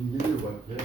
Kim geliyor bak ya.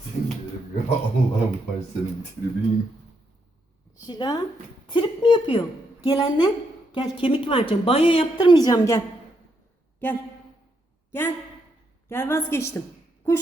Seni derim ya Allah'ım ben senin tribin. Şila trip mi yapıyor? Gel anne. Gel kemik vereceğim. Banyo yaptırmayacağım gel. Gel. Gel. Gel vazgeçtim. Koş.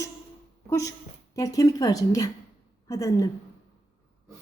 Koş. Gel kemik vereceğim gel. Hadi annem.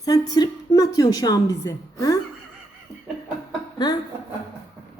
Sen trip mi atıyorsun şu an bize? Ha? Ha?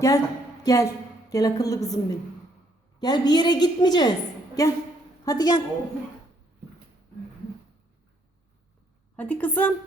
Gel. Gel. Gel akıllı kızım benim. Gel bir yere gitmeyeceğiz. Gel. Hadi gel. Hadi kızım.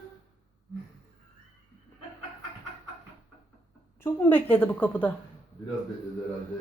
Çok mu bekledi bu kapıda? Biraz bekledi herhalde.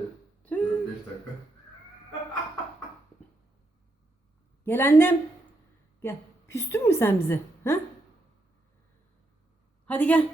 Tüh. 5 dakika. Gel annem. Gel. Küstün mü sen bize? Ha? Hadi gel.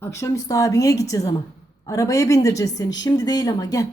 Akşamüstü abine gideceğiz ama. Arabaya bindireceğiz seni. Şimdi değil ama gel.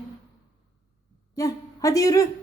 Gel. Hadi yürü.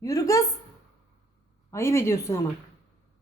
Yürü kız. Ayıp ediyorsun ama.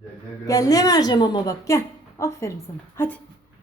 Gel gel. Gel ne vereceğim ama bak gel. Aferin sana. Hadi.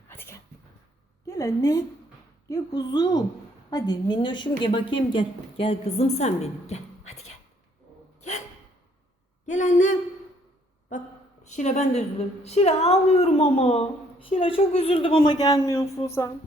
Hadi gel. Gel anne. Gel kuzum. Hadi minnoşum gel bakayım gel. Gel kızım sen benim. Gel. Hadi gel. Gel. Gel annem. Bak Şila ben de üzüldüm. Şila ağlıyorum ama. Şila çok üzüldüm ama gelmiyorsun sen.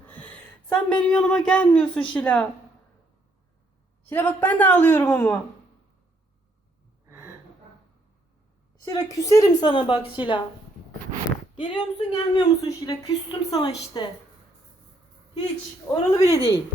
Sen benim yanıma gelmiyorsun Şila. Şila bak ben de ağlıyorum ama. Şila küserim sana bak Şila. Geliyor musun gelmiyor musun Şila? Küstüm sana işte. Hiç oralı bile değil.